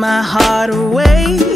my heart away.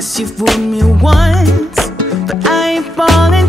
Yes, you fooled me once, but I ain't falling.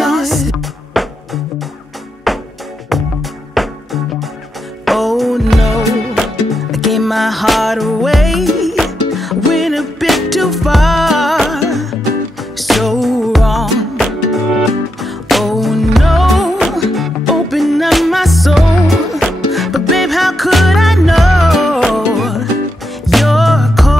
lost.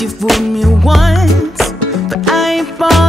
you fooled me once, but I ain't falling.